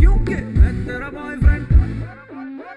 क्योंकि मैं तेरा बॉयफ्रेंड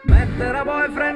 मैं तेरा बॉयफ्रेंड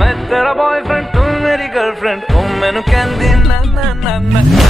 मैं तेरा बॉयफ्रेंड तू मेरी गर्लफ्रेंड तू मैनू कहंदी ना ना ना ना।